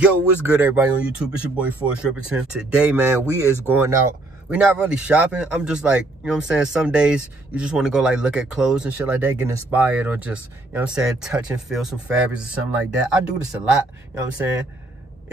Yo, what's good everybody on YouTube? It's your boy Forest Ripperton. Today, man, we is going out. We're not really shopping. I'm just like, you know what I'm saying? Some days you just want to go like look at clothes and shit like that, get inspired or just, you know what I'm saying, touch and feel some fabrics or something like that. I do this a lot, you know what I'm saying?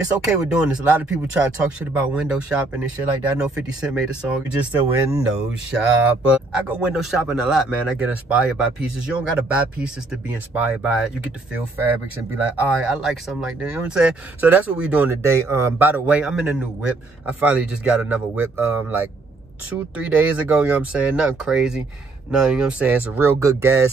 It's okay with doing this. A lot of people try to talk shit about window shopping and shit like that. I know 50 Cent made a song, just a window shop. But I go window shopping a lot, man. I get inspired by pieces. You don't got to buy pieces to be inspired by it. You get to feel fabrics and be like, all right, I like something like that. You know what I'm saying? So that's what we're doing today. Um, By the way, I'm in a new whip. I finally just got another whip um, like two, three days ago. You know what I'm saying? Nothing crazy. No, you know what I'm saying? It's a real good gas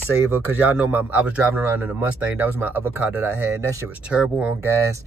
saver. Cause y'all know my I was driving around in a Mustang. That was my other car that I had. And that shit was terrible on gas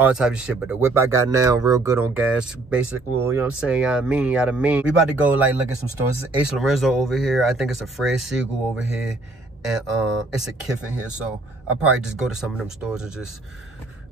all types of shit. But the whip I got now, real good on gas. Basic little, you know what I'm saying? I mean, I mean. We about to go like look at some stores. It's H. Lorenzo over here. I think it's a Fred Segal over here. And uh, it's a Kiffin here. So I'll probably just go to some of them stores and just,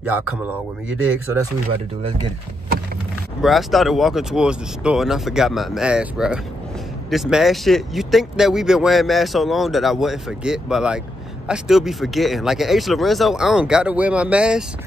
y'all come along with me. You dig? So that's what we about to do. Let's get it. Bro, I started walking towards the store and I forgot my mask, bro. This mask shit, you think that we've been wearing masks so long that I wouldn't forget, but like, I still be forgetting. Like in H. Lorenzo, I don't gotta wear my mask.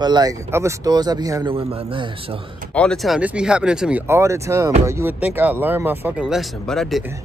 But like other stores, I be having to wear my mask. So all the time, this be happening to me all the time, bro. You would think I learned my fucking lesson, but I didn't.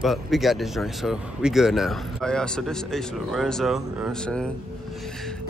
But we got this joint, so we good now. All right, y'all, so this is H. Lorenzo, you know what I'm saying?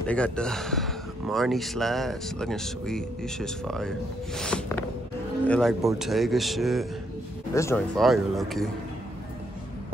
They got the Marni slides, looking sweet. This shit's fire. They like Bottega shit. This joint fire, low-key.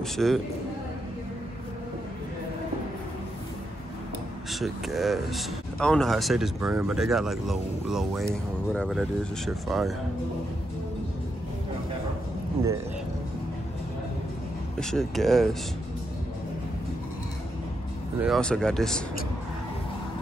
Shit. Shit gas. I don't know how to say this brand, but they got like low low way or whatever that is. This shit fire. Yeah. This shit gas. And they also got this.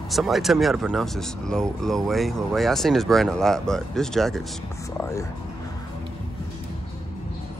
Somebody tell me how to pronounce this. Low low way, low way. I seen this brand a lot, but this jacket's fire.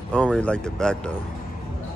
I don't really like the back though.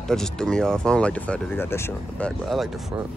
That just threw me off. I don't like the fact that they got that shit on the back, but I like the front.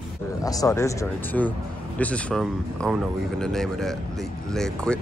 I saw this joint too. This is from, I don't know even the name of that, Le, Le Quit.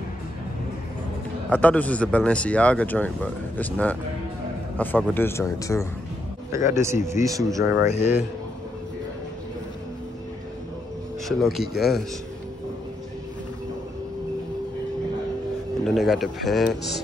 I thought this was the Balenciaga joint, but it's not. I fuck with this joint too. They got this Evisu joint right here. Shit low key gas. And then they got the pants.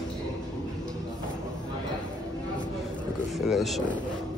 You can feel that shit.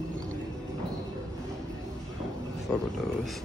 Fuck with those.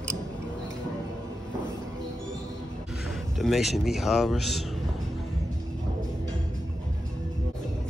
The Maison B. Harvest.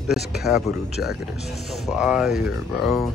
This Kapital jacket is fire, bro.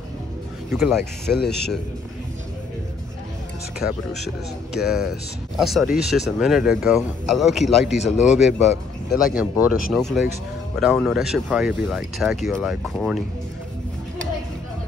You can like feel this shit. This Kapital shit is gas. I saw these shits a minute ago. I low-key like these a little bit, but they're like embroidered snowflakes. But I don't know, that should probably be like tacky or like corny.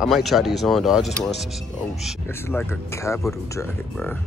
I might try these on though. I just want to, oh shit. This is like a Kapital jacket, bro.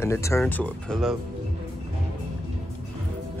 And it turned to a pillow.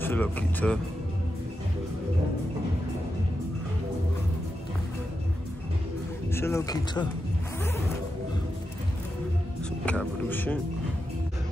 She look cute too. She look cute too. Some Kapital shit.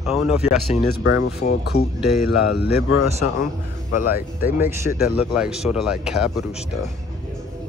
I don't know if y'all seen this brand before, Coupe de la Libre or something, but like they make shit that look like sort of like Kapital stuff.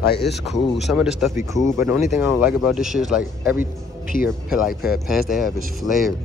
Like it's cool. Some of the stuff be cool, but the only thing I don't like about this shit is like every pair, like pair of pants they have is flared.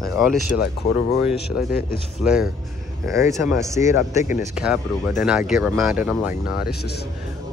Like all this shit like corduroy and shit like that is flared. And every time I see it, I'm thinking it's Kapital, but then I get reminded, I'm like, nah, this is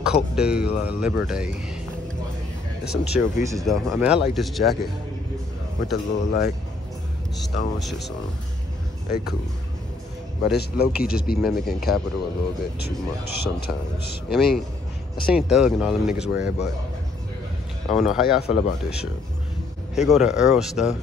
Coût de la Liberté. There's some chill pieces though. I mean, I like this jacket with the little like stone shits on. They cool. But it's low-key just be mimicking Kapital a little bit too much sometimes. I mean, I seen Thug and all them niggas wear it, but I don't know. How y'all feel about this shit? Here go the Earl stuff.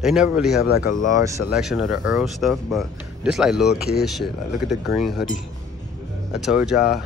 They never really have like a large selection of the Earl stuff, but this like little kid shit. Like look at the green hoodie. I told y'all.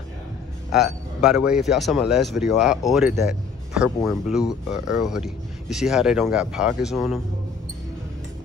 I by the way, if y'all saw my last video, I ordered that purple and blue uh, Earl hoodie. You see how they don't got pockets on them?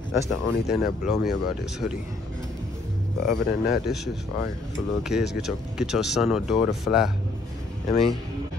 That's the only thing that blow me about this hoodie. But other than that, this shit's fire for little kids. Get your get your son or daughter fly. I mean,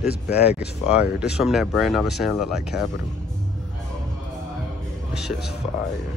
this bag is fire. This from that brand I was saying look like Kapital. This shit's fire.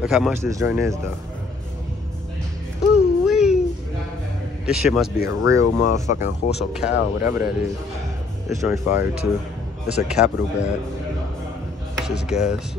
Look how much this joint is though. Ooh wee. This shit must be a real motherfucking horse or cow, whatever that is. This joint fire too. It's a Kapital bag. It's just gas.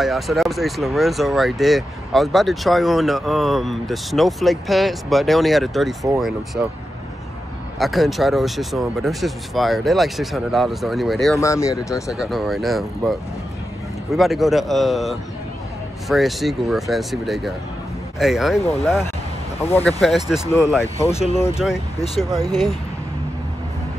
All right, y'all, so that was H. Lorenzo right there. I was about to try on the um the snowflake pants, but they only had a 34 in them, so I couldn't try those shits on, but those shits was fire. They're like $600 though anyway. They remind me of the drinks I got on right now, but we about to go to uh Fred Segal real fast see what they got. Hey, I ain't gonna lie. I'm walking past this little like poster little joint. This shit right here.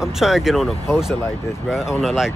I'm trying to get on a poster like this, bro. On a like,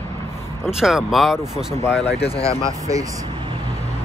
I'm trying to model for somebody like this and have my face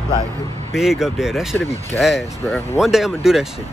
like big up there. That should be gas, bro. One day I'm gonna do that shit.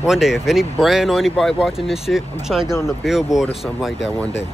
One day, if any brand or anybody watching this shit, I'm trying to get on the billboard or something like that one day.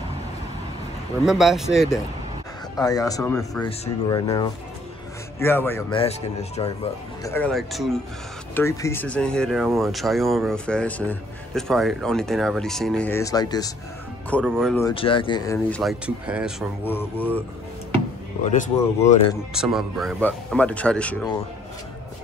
Remember I said that. All right, y'all, so I'm in Fred Segal right now. You gotta wear your mask in this joint, but I got like two, three pieces in here that I wanna try on real fast. And this probably the only thing I've really seen in here. It's like this corduroy little jacket and these like two pants from Wood Wood. Well, this Wood Wood and some other brand, but I'm about to try this shit on.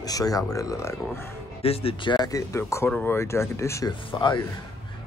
Let's show you how what it look like on. This is the jacket, the corduroy jacket. This shit fire.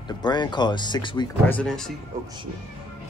The brand called Six Week Residency. Oh shit.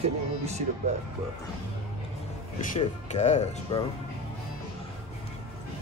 Can't even really see the back, but this shit gas, bro.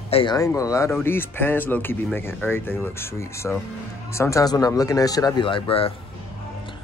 Hey, I ain't gonna lie though, these pants low-key be making everything look sweet. So sometimes when I'm looking at shit, I be like, bruh,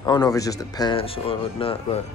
I don't know if it's just the pants or not, but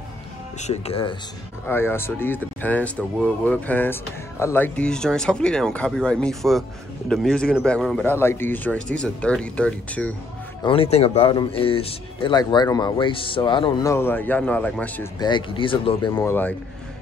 this shit gas. All right, y'all, so these the pants, the wood wood pants. I like these joints. Hopefully they don't copyright me for the music in the background, but I like these joints. These are 30, 32. The only thing about them is they like right on my waist, so I don't know, like, y'all know I like my shit's baggy. These are a little bit more like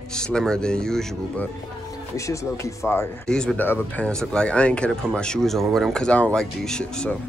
slimmer than usual, but this just low-key fire. These with the other pants look like I ain't care to put my shoes on with them because I don't like these shit, so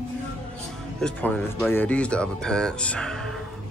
it's pointless. But yeah, these the other pants.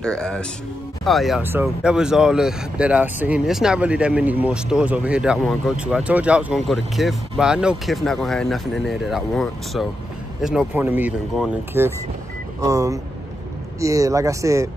They're ass. All right, y'all, so that was all uh, that I've seen. It's not really that many more stores over here that I want to go to. I told you I was going to go to Kith but I know Kith not going to have nothing in there that I want, so there's no point in me even going to Kith Um, yeah, like I said,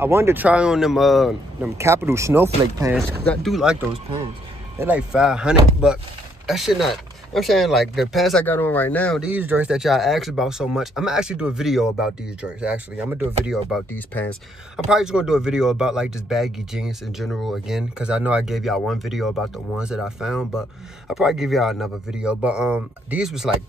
I wanted to try on them uh, them Kapital Snowflake pants, because I do like those pants. They're like 500, but that shit not I'm saying like the pants I got on right now, these joints that y'all asked about so much, I'm gonna actually do a video about these joints. Actually, I'm gonna do a video about these pants. I'm probably just gonna do a video about like just baggy jeans in general again, because I know I gave y'all one video about the ones that I found, but I'll probably give y'all another video. But um, these was like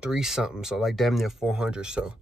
three something, so like damn near 400. So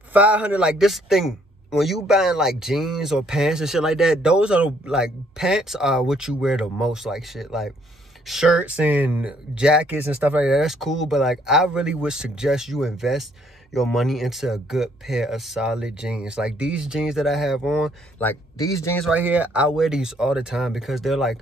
500, like this thing when you buying like jeans or pants and shit like that, those are like pants are what you wear the most like shit. Like shirts and jackets and stuff like that. That's cool, but like I really would suggest you invest your money into a good pair of solid jeans. Like these jeans that I have on, like these jeans right here, I wear these all the time because they're like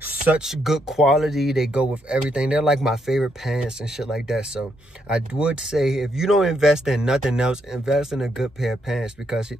such good quality. They go with everything. They're like my favorite pants and shit like that. So I would say if you don't invest in nothing else, invest in a good pair of pants because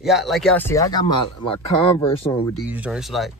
yeah, like y'all see, I got my my Converse on with these joints. Like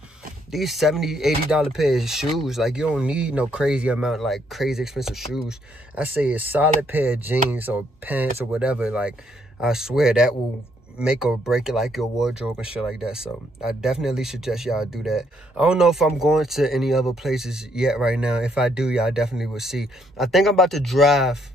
these 70 80 dollar pairs of shoes like you don't need no crazy amount like crazy expensive shoes i say a solid pair of jeans or pants or whatever like i swear that will make or break it like your wardrobe and shit like that. So I definitely suggest y'all do that. I don't know if I'm going to any other places yet right now. If I do, y'all definitely will see. I think I'm about to drive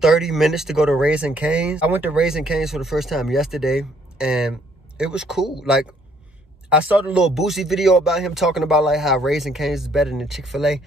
30 minutes to go to Raising Cane's. I went to Raising Cane's for the first time yesterday and it was cool. Like I saw the little Boosie video about him talking about like how Raising Cane's is better than Chick-fil-A.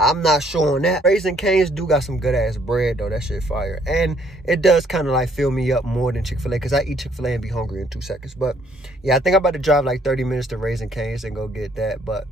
I'm not sure on that. Raising Cane's do got some good ass bread though. That shit fire. And it does kind of like fill me up more than Chick-fil-A because I eat Chick-fil-A and be hungry in two seconds. But yeah, I think I'm about to drive like 30 minutes to Raising Cane's and go get that. But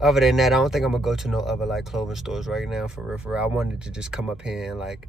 other than that, I don't think I'm gonna go to no other like clothing stores right now for real. For real. I wanted to just come up here and like,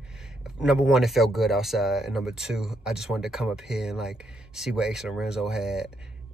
number one, it felt good outside. And number two, I just wanted to come up here and like see what H. Lorenzo had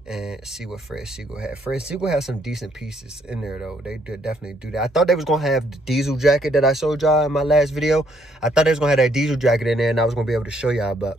and see what Fred Segal had. Fred Segal has some decent pieces in there though. They did definitely do that. I thought they was gonna have the diesel jacket that I showed y'all in my last video. I thought they was gonna have that diesel jacket in there and I was gonna be able to show y'all, but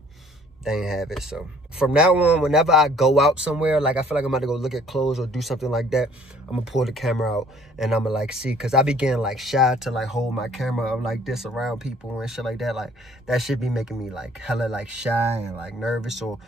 they ain't have it. So from now on, whenever I go out somewhere, like I feel like I'm about to go look at clothes or do something like that, I'm gonna pull the camera out and I'm gonna like see, cause I began like shy to like hold my camera up like this around people and shit like that. Like that should be making me like hella like shy and like nervous or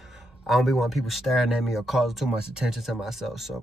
I don't be want people staring at me or causing too much attention to myself. So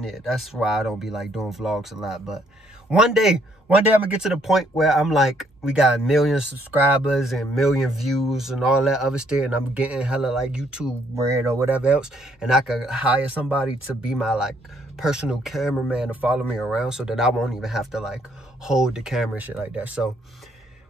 yeah, that's why I don't be like doing vlogs a lot. But one day, one day I'm gonna get to the point where I'm like, we got a million subscribers and million views and all that other stuff, and I'm getting hella like YouTube brand or whatever else, and I could hire somebody to be my like personal cameraman to follow me around so that I won't even have to like hold the camera and shit like that. So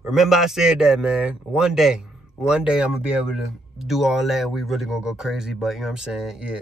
remember I said that, man. One day, one day I'm gonna be able to do all that we really gonna go crazy. But you know what I'm saying? Yeah.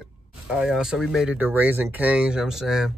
All right, y'all. So we made it to Raising Cane's, you know what I'm saying?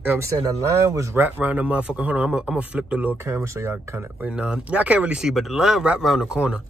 You know what I'm saying? The line was wrapped around the motherfucker. Hold on, I'm gonna flip the little camera so y'all kind of, wait, nah. Y'all can't really see, but the line wrapped around the corner.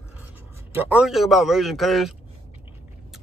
The only thing about Raising Cane's,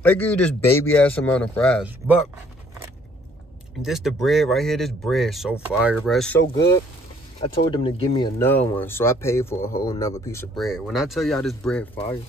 they give you this baby ass amount of fries. But this the bread right here, this bread so fire, bro. It's so good. I told them to give me another one, so I paid for a whole nother piece of bread. When I tell y'all this bread fire,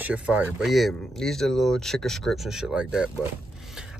shit fire. But yeah, these are little chicken strips and shit like that, but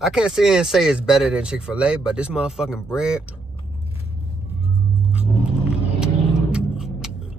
I can't say and say it's better than Chick-fil-A, but this motherfucking bread,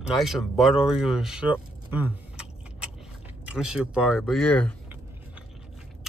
nice and buttery and shit. Mm. This shit fire, but yeah.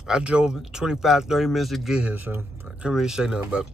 I drove 25, 30 minutes to get here, so I can't really say nothing, but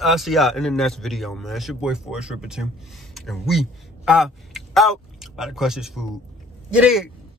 I'll see y'all in the next video, man. It's your boy Forest Ripperton, and we are out. To crush this food. Get it.